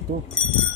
62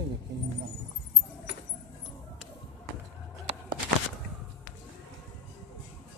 Nasa lang.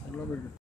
I love it.